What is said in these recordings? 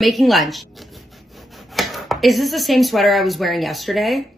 Making lunch. Is this the same sweater I was wearing yesterday?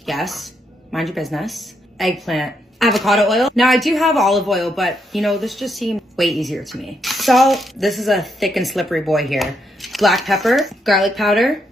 Yes. Mind your business. Eggplant. Avocado oil. Now I do have olive oil, but you know, this just seemed way easier to me. Salt. This is a thick and slippery boy here. Black pepper. Garlic powder.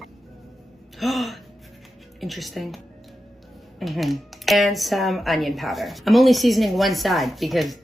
Interesting. Mm-hmm. And some onion powder. I'm only seasoning one side because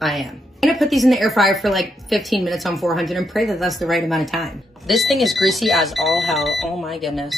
I am. I'm gonna put these in the air fryer for like 15 minutes on 400 and pray that that's the right amount of time. This thing is greasy as all hell. Oh my goodness.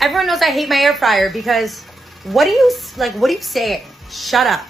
Everyone knows I hate my air fryer because what do you, like, what do you say? Shut up.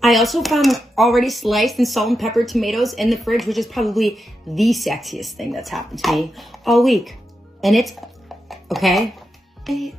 I also found already sliced and salt and pepper tomatoes in the fridge, which is probably the sexiest thing that's happened to me all week. And it's, okay? I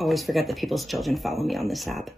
always forget that people's children follow me on this app.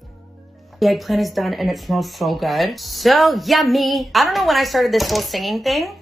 The eggplant is done and it smells so good. So yummy. I don't know when I started this whole singing thing.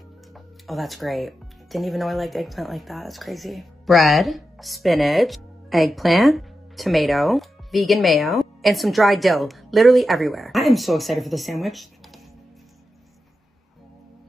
Oh, that's great. Didn't even know I liked eggplant like that. That's crazy. Bread, spinach, eggplant, tomato, vegan mayo, and some dried dill, literally everywhere. I am so excited for the sandwich.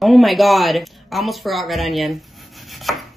Oh my God. I almost forgot red onion.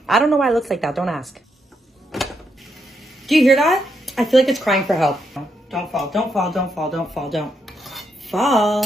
I don't know why it looks like that. Don't ask. Do you hear that? I feel like it's crying for help. Don't fall, don't fall, don't fall, don't fall, don't fall.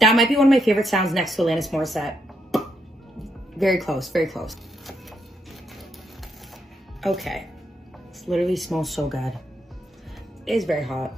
That might be one of my favorite sounds next to Alanis Morissette. Very close, very close. Okay. This literally smells so good. It is very hot.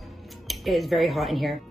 It is very hot in here.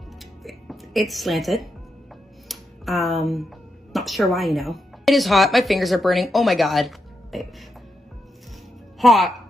It's slanted. Um, not sure why, you know. It is hot. My fingers are burning. Oh my God. Hot.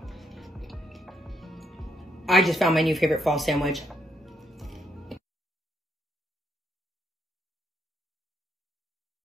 I just found my new favorite fall sandwich.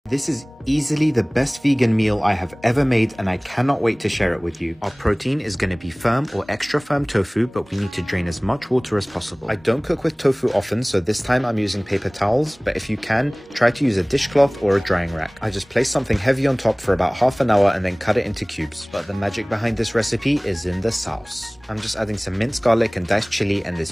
This is easily the best vegan meal I have ever made and I cannot wait to share it with you. Our protein is going to be firm or extra firm tofu, but we need to drain as much water as possible. I don't cook with tofu often, so this time I'm using paper towels, but if you can, try to use a dishcloth or a drying rack. I just place something heavy on top for about half an hour and then cut it into cubes. But the magic behind this recipe is in the sauce. I'm just adding some minced garlic and diced chili and this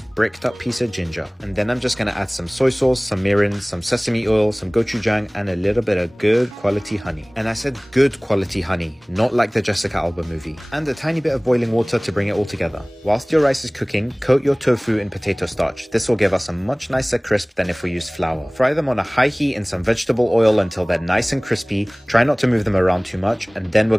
bricked up piece of ginger. And then I'm just going to add some soy sauce, some mirin, some sesame oil, some gochujang, and a little bit of good quality honey. And I said good quality honey, not like the Jessica Alba movie. And a tiny bit of boiling water to bring it all together. Whilst your rice is cooking, coat your tofu in potato starch. This will give us a much nicer crisp than if we use flour. Fry them on a high heat in some vegetable oil until they're nice and crispy. Try not to move them around too much, and then we're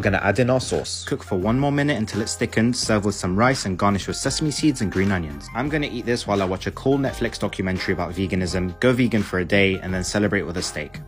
gonna add in our sauce. Cook for one more minute until it's thickened, serve with some rice and garnish with sesame seeds and green onions. I'm gonna eat this while I watch a cool Netflix documentary about veganism, go vegan for a day, and then celebrate with a steak.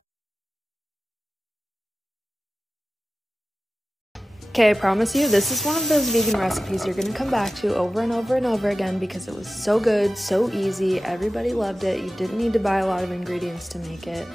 Okay, I promise you, this is one of those vegan recipes you're gonna come back to over and over and over again because it was so good, so easy, everybody loved it, you didn't need to buy a lot of ingredients to make it,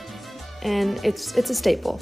and it's, it's a staple.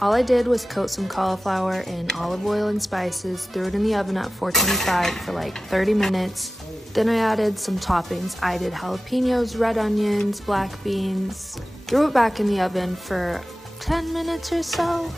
All I did was coat some cauliflower in olive oil and spices, threw it in the oven at 425 for like 30 minutes. Then I added some toppings. I did jalapenos, red onions, black beans. Threw it back in the oven for 10 minutes or so.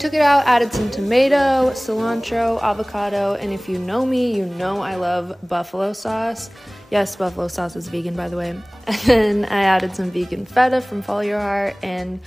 Took it out, added some tomato, cilantro, avocado, and if you know me, you know I love buffalo sauce. Yes, buffalo sauce is vegan, by the way. And then I added some vegan feta from Follow Your Heart, and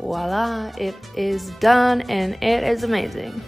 voila, it is done and it is amazing.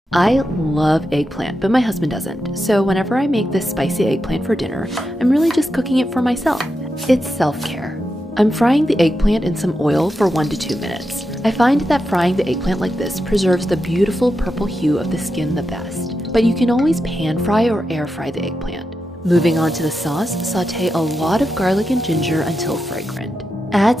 I love eggplant, but my husband doesn't. So whenever I make this spicy eggplant for dinner, I'm really just cooking it for myself. It's self care. I'm frying the eggplant in some oil for 1 to 2 minutes. I find that frying the eggplant like this preserves the beautiful purple hue of the skin the best, but you can always pan fry or air fry the eggplant. Moving on to the sauce, saute a lot of garlic and ginger until fragrant. Add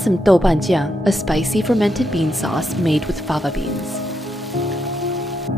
some doubanjiang, a spicy fermented bean sauce made with fava beans.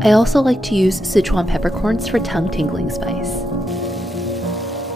I also like to use Sichuan peppercorns for tongue tingling spice.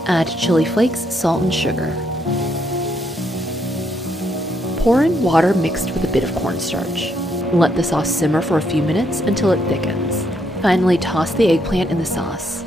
Add chili flakes, salt, and sugar. Pour in water mixed with a bit of cornstarch. Let the sauce simmer for a few minutes until it thickens. Finally, toss the eggplant in the sauce.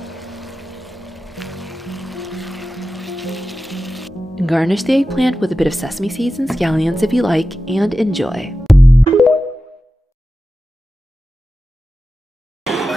Garnish the eggplant with a bit of sesame seeds and scallions if you like, and enjoy.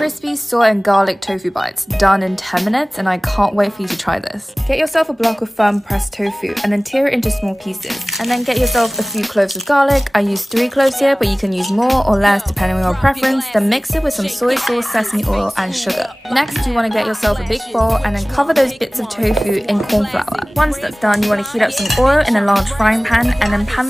Crispy soy and garlic tofu bites, done in 10 minutes, and I can't wait for you to try this. Get yourself a block of firm pressed tofu and then tear it into small pieces. And then get yourself a few cloves of garlic. I use three cloves here, but you can use more or less depending on your preference. Then mix it with some soy sauce, sesame oil, and sugar. Next, you want to get yourself a big bowl and then cover those bits of tofu in corn flour. Once that's done, you want to heat up some oil in a large frying pan and then pan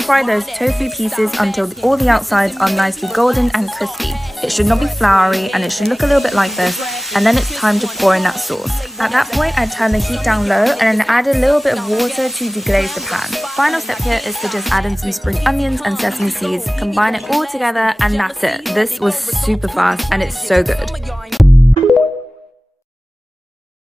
fry those tofu pieces until all the outsides are nicely golden and crispy. It should not be floury and it should look a little bit like this. And then it's time to pour in that sauce. At that point, I turn the heat down low and then add a little bit of water to deglaze the pan. Final step here is to just add in some spring onions and sesame seeds, combine it all together, and that's it. This was super fast and it's so good.